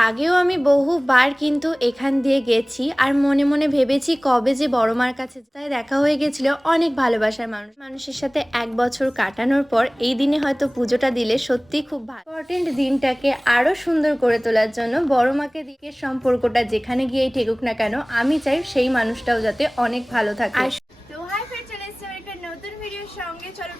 আগেও আমি বহুবার কিন্তু এখান দিয়ে গেছি আর মনে মনে ভেবেছি কবে যে বড় মার কাছে তাই দেখা হয়ে গেছিল অনেক ভালোবাসার মানুষ। মানুষের সাথে এক বছর কাটানোর পর এই দিনে হয়তো পুজোটা দিলে সত্যি খুব ভালো। ইম্পর্টেন্ট দিনটাকে আরও সুন্দর করে তোলার জন্য বড় মাকে দিকে সম্পর্কটা যেখানে গিয়েই ঠেকুক না কেন, আমি চাই সেই মানুষটাও যাতে অনেক ভালো থাকে তো হাই ফ্রেন্ড চলে এসেছি আমার একটা নতুন ভিডিওর সঙ্গে। চলো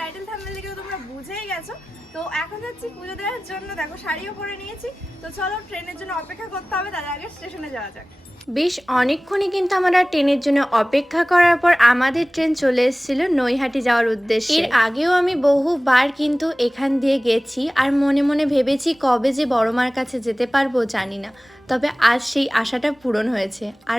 টাইটেল থাম্বনেল দেখে তোমরা বুঝেই গেছো। তো এখন যাচ্ছি পুজো দেওয়ার জন্য। দেখো শাড়িও পরে নিয়েছি। তো চলো ট্রেনের জন্য অপেক্ষা করতে হবে তার আগে স্টেশনে যাওয়া যাক। বেশ অনেকক্ষণই কিন্তু আমরা ট্রেনের জন্য অপেক্ষা করার পর আমাদের ট্রেন চলে এসেছিল নৈহাটি যাওয়ার উদ্দেশ্যে। এর আগেও আমি বহুবার কিন্তু এখান দিয়ে গেছি আর মনে মনে ভেবেছি কবে যে বড় মার কাছে যেতে পারব জানি না। তবে আজ সেই আশাটা পূরণ হয়েছে আর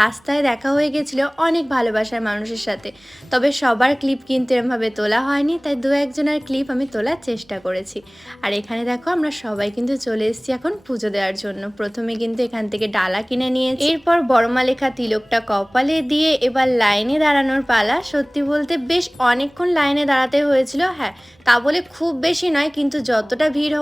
রাস্তায় দেখা হয়ে গেছিল অনেক ভালোবাসার মানুষের সাথে। তবে সবার ক্লিপ কিন্তু এরমভাবে তোলা হয়নি তাই দু একজনের ক্লিপ আমি তোলার চেষ্টা করেছি। আর এখানে দেখো আমরা সবাই কিন্তু চলে এসেছি এখন পুজো দেওয়ার জন্য। প্রথমে কিন্তু এখান থেকে ডালা কিনে নিয়েছি। এরপর বড়মা লেখা তিলকটা কপালে দিয়ে এবার লাইনে দাঁড়ানোর পালা। সত্যি বলতে বেশ অনেকক্ষণ লাইনে দাঁড়াতে হয়েছিল। হ্যাঁ তা বলে খুব বেশি নয়, কিন্তু যতটা ভিড়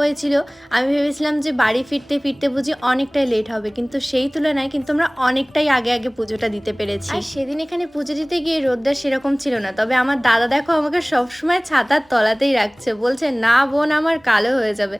হয়েছিল, আমি ভেবেছিলাম যে বাড়ি ফিরতে ফিরতে বুঝি অনেকটাই লেট হবে, কিন্তু সেই তুলনায় কিন্তু আমরা অনেকটাই আগে আগে পুজোটা দিতে পেরেছি। আর সেদিন এখানে পুজো দিতে গিয়ে রোদটা সেরকম ছিল না, তবে আমার দাদা দেখো আমাকে সবসময় ছাতার তলাতেই রাখছে, বলছে, না বোন, আমার কালো হয়ে যাবে।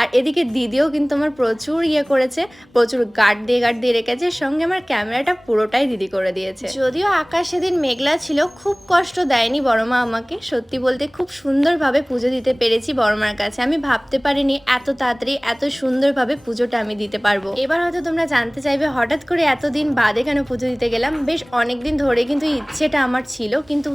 আর এদিকে দিদিও কিন্তু আমার প্রচুর ইয়ে করেছে, প্রচুর গার্ড দিয়ে গার্ড দিয়ে রেখেছে, সঙ্গে আমার ক্যামেরাটা পুরোটাই দিদি করে দিয়েছে। যদিও আকাশ সেদিন মেঘলা ছিল, খুব কষ্ট দেয়নি বড়মা আমাকে। সত্যি বলতে খুব সুন্দরভাবে পুজো দিতে পেরেছি বড়মার কাছে। আমি ভাবতে পারিনি এত তাড়াতাড়ি এত সুন্দরভাবে পুজোটা আমি দিতে পারব। এবার হয়তো তোমরা জানতে চাইবে, হঠাৎ করে এতদিন বাদে কেন পুজো দিতে গেলাম? বেশ অনেকদিন ধরে কিন্তু ইচ্ছেটা আমার ছিল, কিন্তু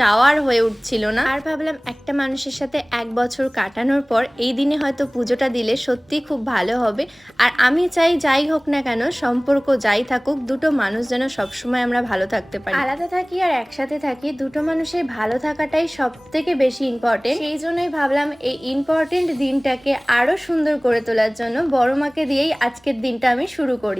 যাওয়ার হয়ে উঠছিল না। আর ভাবলাম একটা মানুষের সাথে এক বছর কাটানোর পর এই দিনে হয়তো পুজোটা দিলে সত্যি খুব ভালো হবে। আর আমি চাই যাই হোক না কেন, সম্পর্ক যাই থাকুক, দুটো মানুষ যেন সবসময় আমরা ভালো থাকতে পারি। আলাদা থাকি আর একসাথে থাকি, দুটো মানুষের ভালো থাকাটাই সব থেকে বেশি ইম্পর্টেন্ট সেই জন্যই ভাবলাম এই ইম্পর্টেন্ট দিনটাকে আরও সুন্দর করে তোলার জন্য বড় মাকে দিয়েই আজকের দিনটা আমি শুরু করি।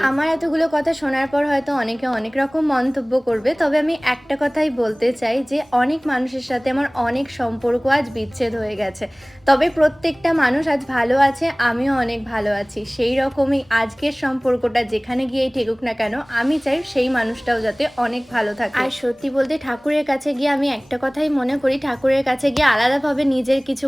আমার এতগুলো কথা শোনার পর হয়তো অনেকে অনেক রকম মন্তব্য করবে, তবে আমি একটা কথাই বলতে চাই যে অনেক মানুষের সাথে আমার অনেক সম্পর্ক আজ বিচ্ছেদ হয়ে গেছে। তবে প্রত্যেকটা মানুষ আজ ভালো আছে, আমিও অনেক ভালো আছি। সেই রকমই আজকের সম্পর্কটা যেখানে গিয়েই ঠেকুক না কেন আমি চাই সেই মানুষটাও যাতে অনেক ভালো থাকে। আর সত্যি বলতে ঠাকুরের কাছে গিয়ে আমি একটা কথাই মনে করি ঠাকুরের কাছে গিয়ে আলাদাভাবে নিজের কিছু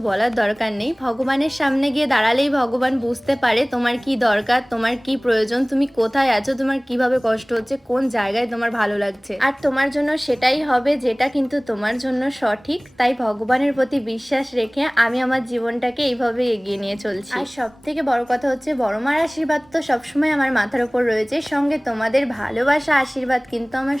বলার দরকার নেই। ভগবানের সামনে গিয়ে দাঁড়ালেই ভগবান বুঝতে পারে তোমার কি দরকার তোমার কি প্রয়োজন তুমি কোথায় আছো তোমার কীভাবে কষ্ট হচ্ছে কোন জায়গায় তোমার ভালো লাগছে। আর তোমার জন্য সেটাই হবে যেটা কিন্তু তোমার জন্য সঠিক তাই ভগবানের প্রতি বিশ্বাস রেখে আমি আমার জীবনটাকে এইভাবে এগিয়ে নিয়ে চলছি। আর সব থেকে বড় কথা হচ্ছে বড় মার আশীর্বাদ তো সবসময় আমার মাথার উপর রয়েছে সঙ্গে তোমাদের ভালোবাসা আশীর্বাদ কিন্তু আমার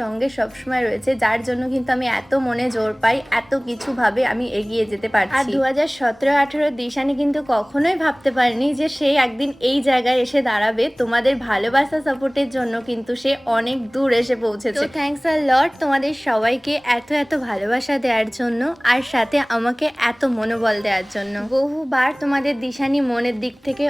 সঙ্গে সবসময় রয়েছে যার জন্য কিন্তু আমি এত মনে জোর পাই এত কিছু ভাবে আমি এগিয়ে যেতে পারছি। আর দু হাজার সতেরো আঠেরো দিশানি কিন্তু কখনোই ভাবতে পারিনি যে সে একদিন এই জায়গায় এসে দাঁড়াবে। তোমাদের ভালোবাসা সাপোর্টের জন্য কিন্তু সে অনেক দূর এসে পৌঁছেছে। থ্যাংকস আর লর্ড তোমাদের সবাইকে এত এত ভালোবাসা দেওয়ার জন্য আর সাথে আমাকে এত মনোবল দেওয়ার জন্য। বহুবার তোমাদের দিশানি মনের দিক থেকে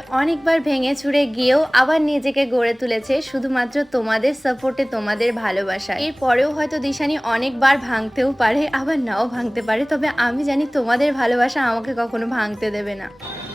অনেকবার ভেঙে ছুড়ে গিয়েও আবার নিজেকে গড়ে তুলেছে শুধুমাত্র তোমাদের সাপোর্টে তোমাদের ভালোবাসা। এরপরেও হয়তো দিশানি অনেকবার ভাঙতেও পারে আবার নাও ভাঙতে পারে তবে আমি জানি তোমাদের ভালোবাসা আমাকে কখনো ভাঙতে দেবে না।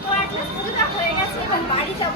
তো একটা পুজোটা গেছে এবার বাড়ি যাব।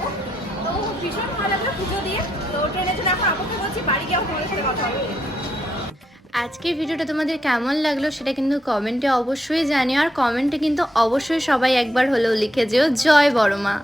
তো ভীষণ ভালো লাগল পুজো দিয়ে তো ট্রেনের জন্য এখন আপুকে বলছি বাড়ি গিয়ে তোমাদের সাথে কথা হবে। আজকের ভিডিওটা তোমাদের কেমন লাগল সেটা কিন্তু কমেন্টে অবশ্যই জানিও আর কমেন্টে কিন্তু অবশ্যই সবাই একবার হলেও লিখে যেও জয় বড়মা।